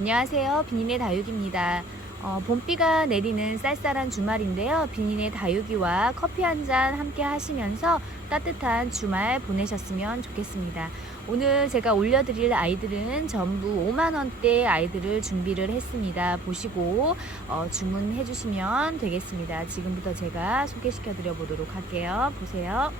안녕하세요. 비닌의 다육입니다. 어, 봄비가 내리는 쌀쌀한 주말인데요. 비닌의 다육이와 커피 한 잔 함께 하시면서 따뜻한 주말 보내셨으면 좋겠습니다. 오늘 제가 올려드릴 아이들은 전부 5만원대 아이들을 준비를 했습니다. 보시고 어, 주문해 주시면 되겠습니다. 지금부터 제가 소개시켜 드려 보도록 할게요. 보세요.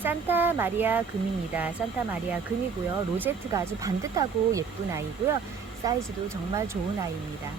산타 마리아 금입니다. 산타 마리아 금이고요. 로제트가 아주 반듯하고 예쁜 아이고요. 사이즈도 정말 좋은 아이입니다.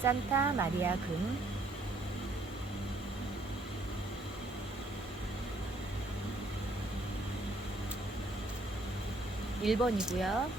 산타 마리아 금. 일번이고요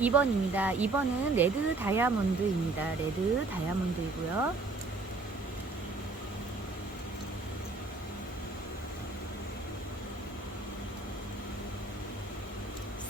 2번입니다. 2번은 레드 다이아몬드입니다. 레드 다이아몬드이고요.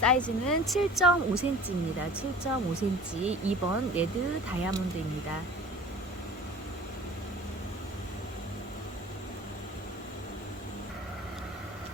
사이즈는 7.5cm입니다. 7.5cm 2번 레드 다이아몬드입니다.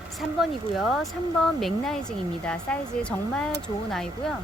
삼번이고요 3번 맥라이징입니다. 사이즈 정말 좋은 아이고요.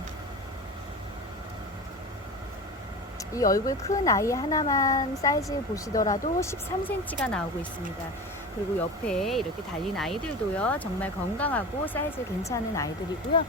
이 얼굴 큰 아이 하나만 사이즈 보시더라도 13cm가 나오고 있습니다. 그리고 옆에 이렇게 달린 아이들도요, 정말 건강하고 사이즈 괜찮은 아이들이고요.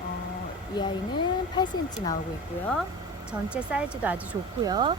어, 이 아이는 8cm 나오고 있고요. 전체 사이즈도 아주 좋고요.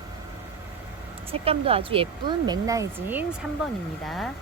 색감도 아주 예쁜 맥라이징 3번입니다.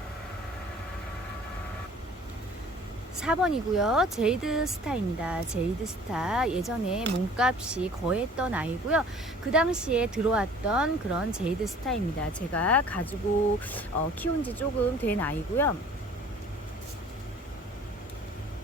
4번이고요. 제이드 스타입니다. 제이드 스타. 예전에 몸값이 거했던 아이고요. 그 당시에 들어왔던 그런 제이드 스타입니다. 제가 가지고 어, 키운 지 조금 된 아이고요.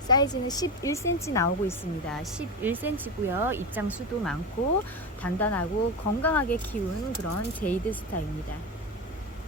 사이즈는 11cm 나오고 있습니다. 11cm고요. 입장 수도 많고 단단하고 건강하게 키운 그런 제이드 스타입니다.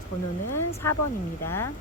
번호는 4번입니다.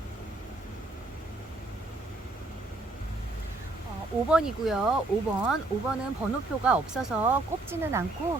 5번이고요. 5번. 5번은 번호표가 없어서 꼽지는 않고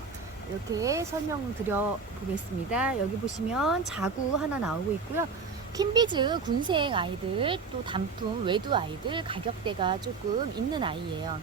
이렇게 설명드려 보겠습니다. 여기 보시면 자구 하나 나오고 있고요. 킴비즈 군생 아이들 또 단품 외두 아이들 가격대가 조금 있는 아이예요.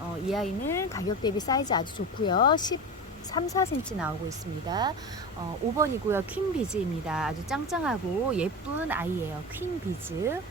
어, 이 아이는 가격 대비 사이즈 아주 좋고요. 13, 4cm 나오고 있습니다. 어, 5번이고요. 퀸비즈입니다. 아주 짱짱하고 예쁜 아이예요. 퀸비즈.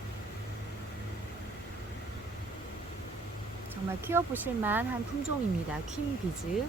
정말 키워보실만 한 품종입니다. 퀸비즈.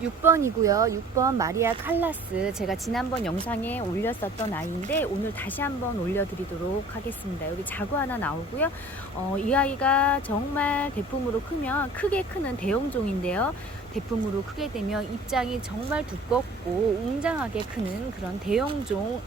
6번이고요. 6번 마리아 칼라스. 제가 지난번 영상에 올렸었던 아이인데 오늘 다시 한번 올려드리도록 하겠습니다. 여기 자구 하나 나오고요. 어, 이 아이가 정말 대품으로 크면 크게 크는 대형종인데요. 대품으로 크게 되면 입장이 정말 두껍고 웅장하게 크는 그런 대형종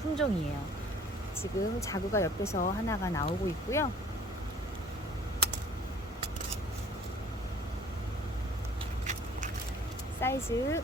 품종이에요. 지금 자구가 옆에서 하나가 나오고 있고요. 사이즈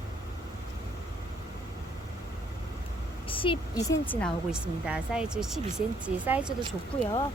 12cm 나오고 있습니다. 사이즈 12cm 사이즈도 좋고요.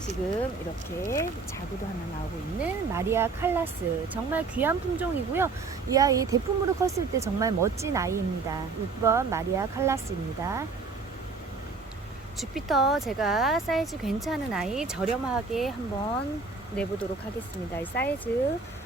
지금 이렇게 자구도 하나 나오고 있는 마리아 칼라스 정말 귀한 품종이고요. 이 아이 대품으로 컸을 때 정말 멋진 아이입니다. 6번 마리아 칼라스입니다. 주피터 제가 사이즈 괜찮은 아이 저렴하게 한번 내보도록 하겠습니다. 이 사이즈 어,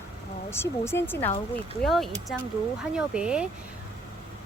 15cm 나오고 있고요. 입장도 한엽에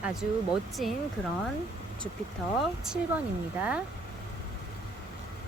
아주 멋진 그런 주피터 7번입니다.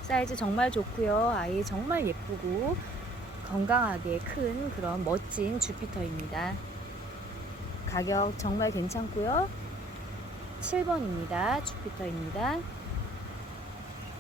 사이즈 정말 좋고요. 아이 정말 예쁘고 건강하게 큰 그런 멋진 주피터입니다. 가격 정말 괜찮고요. 7번입니다. 주피터입니다.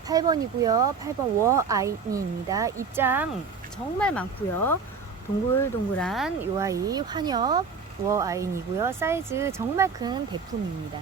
8번이고요. 8번 워아이니입니다. 입장 정말 많고요. 동글동글한 요 아이 환엽 워아인이고요. 사이즈 정말 큰 대품입니다.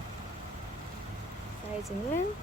사이즈는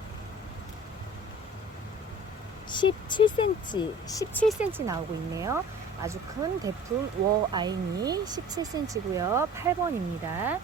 17cm, 17cm 나오고 있네요. 아주 큰 대품 워아인이 17cm고요. 8번입니다.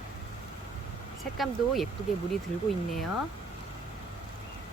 색감도 예쁘게 물이 들고 있네요.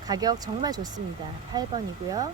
가격 정말 좋습니다. 8번이고요.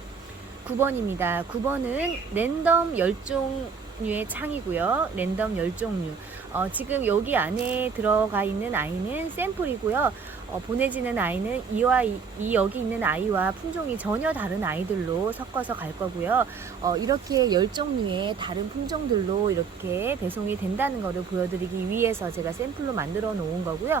9번입니다. 9번은 랜덤 열종류의 창이고요. 랜덤 열종류. 어, 지금 여기 안에 들어가 있는 아이는 샘플이고요. 어, 보내지는 아이는 이와 이, 이 여기 있는 아이와 품종이 전혀 다른 아이들로 섞어서 갈 거고요. 어, 이렇게 열 종류의 다른 품종들로 이렇게 배송이 된다는 것을 보여드리기 위해서 제가 샘플로 만들어 놓은 거고요.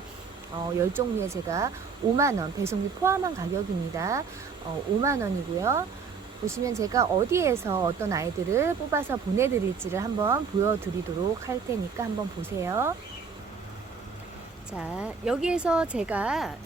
어, 열 종류에 제가 5만 원 배송비 포함한 가격입니다. 어, 5만 원이고요. 보시면 제가 어디에서 어떤 아이들을 뽑아서 보내드릴지를 한번 보여드리도록 할 테니까 한번 보세요. 자, 여기에서 제가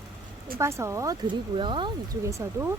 뽑아서 드리고요. 이쪽에서도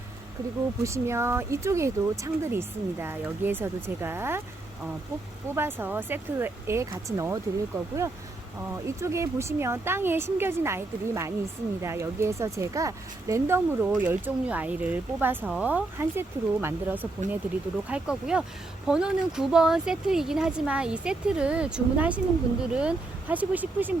그리고 보시면 이쪽에도 창들이 있습니다. 여기에서도 제가 어, 뽑, 뽑아서 세트에 같이 넣어 드릴 거고요. 어, 이쪽에 보시면 땅에 심겨진 아이들이 많이 있습니다. 여기에서 제가 랜덤으로 10종류 아이를 뽑아서 한 세트로 만들어서 보내드리도록 할 거고요. 번호는 9번 세트이긴 하지만 이 세트를 주문하시는 분들은 하시고 싶으신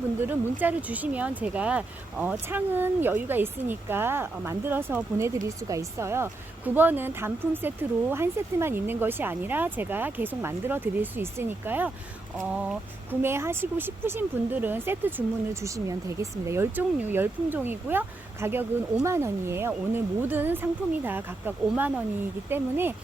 분들은 문자를 주시면 제가 어, 창은 여유가 있으니까 어, 만들어서 보내드릴 수가 있어요. 9번은 단품 세트로 한 세트만 있는 것이 아니라 제가 계속 만들어 드릴 수 있으니까요. 어, 구매하시고 싶으신 분 들은 세트 주문을 주시면 되겠습니다. 10종류, 10품종이고요. 가격은 5만원이에요. 오늘 모든 상품이 다 각각 5만원이기 때문에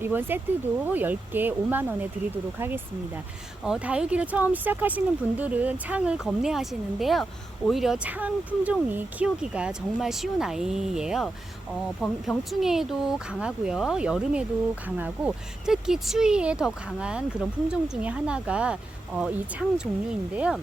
이번 세트도 10개 5만원에 드리도록 하겠습니다. 어, 다육이를 처음 시작하시는 분들은 창을 겁내하시는데요. 오히려 창 품종이 키우기가 정말 쉬운 아이예요. 어, 병, 병충해에도 강하고요. 여름에도 강하고 특히 추위에 더 강한 그런 품종 중에 하나가 어, 이 창 종류인데요.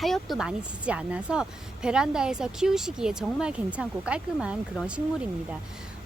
하엽도 많이 지지 않아서 베란다에서 키우시기에 정말 괜찮고 깔끔한 그런 식물입니다.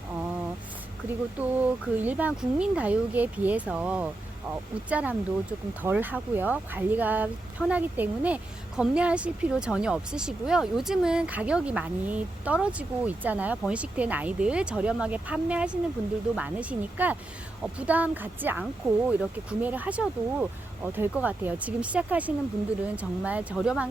어, 그리고 또 그 일반 국민 다육에 비해서 어, 웃자람도 조금 덜 하고요. 관리가 편하기 때문에 겁내하실 필요 전혀 없으시고요. 요즘은 가격이 많이 떨어지고 있잖아요. 번식된 아이들 저렴하게 판매하시는 분들도 많으시니까 어, 부담 갖지 않고 이렇게 구매를 하셔도 어, 될것 같아요. 지금 시작하시는 분들은 정말 저렴한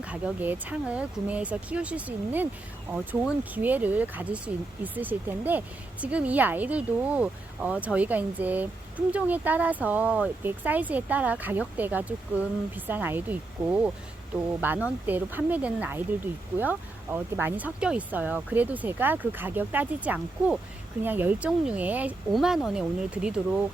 가격에 창을 구매해서 키우실 수 있는 어, 좋은 기회를 가질 수 있, 있으실 텐데 지금 이 아이들도 어, 저희가 이제 품종에 따라서 사이즈에 따라 가격대가 조금 비싼 아이도 있고 또 만 원대로 판매되는 아이들도 있고요. 어, 이렇게 많이 섞여 있어요. 그래도 제가 그 가격 따지지 않고 그냥 열 종류에 5만 원에 오늘 드리도록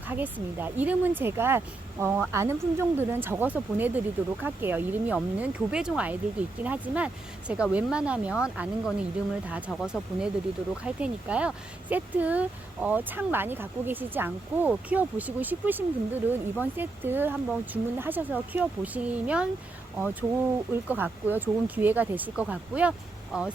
하겠습니다. 이름은 제가 어, 아는 품종들은 적어서 보내드리도록 할게요. 이름이 없는 교배종 아이들도 있긴 하지만 제가 웬만하면 아는 거는 이름을 다 적어서 보내드리도록 할 테니까요. 세트 어, 창 많이 갖고 계시지 않고 키워보시고 싶으신 분들은 이번 세트 한번 주문하셔서 키워보시면 어, 좋을 것 같고요. 좋은 기회가 되실 것 같고요. 어,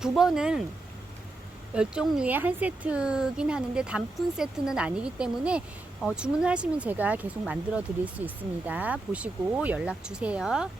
9번은 10종류의 한 세트긴 하는데 단품 세트는 아니기 때문에 어, 주문을 하시면 제가 계속 만들어 드릴 수 있습니다. 보시고 연락 주세요.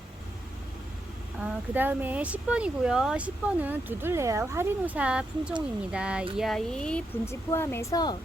어, 그 다음에 10번이고요. 10번은 두들레아 화리노사 품종입니다. 이 아이 분지 포함해서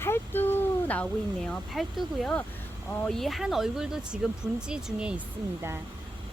8두 나오고 있네요. 8두고요. 어, 이 한 얼굴도 지금 분지 중에 있습니다.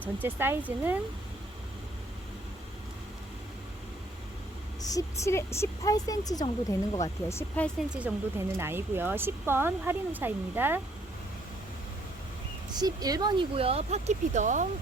전체 사이즈는 17, 18cm 정도 되는 것 같아요. 18cm 정도 되는 아이고요. 10번 화리노사입니다. 11번이고요. 파키피덩.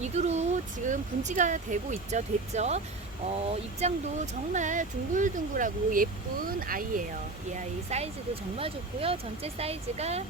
이두로 지금 분지가 되고 있죠. 됐죠. 어, 입장도 정말 둥글둥글하고 예쁜 아이예요. 이 아이 사이즈도 정말 좋고요. 전체 사이즈가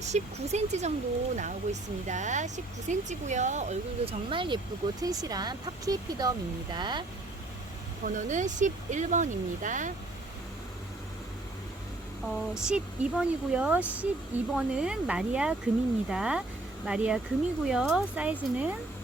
19cm 정도 나오고 있습니다. 19cm고요. 얼굴도 정말 예쁘고 튼실한 파키 피덤입니다. 번호는 11번입니다. 어, 12번이고요. 12번은 마리아 금입니다. 마리아 금이고요. 사이즈는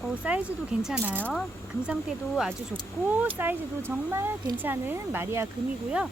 어, 사이즈도 괜찮아요. 금 상태도 아주 좋고 사이즈도 정말 괜찮은 마리아 금이고요.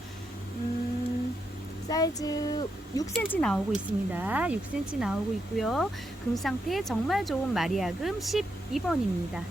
음, 사이즈 6cm 나오고 있습니다. 6cm 나오고 있고요. 금 상태 정말 좋은 마리아금 12번입니다.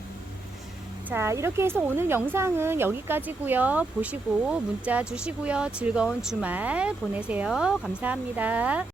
자, 이렇게 해서 오늘 영상은 여기까지고요. 보시고 문자 주시고요. 즐거운 주말 보내세요. 감사합니다.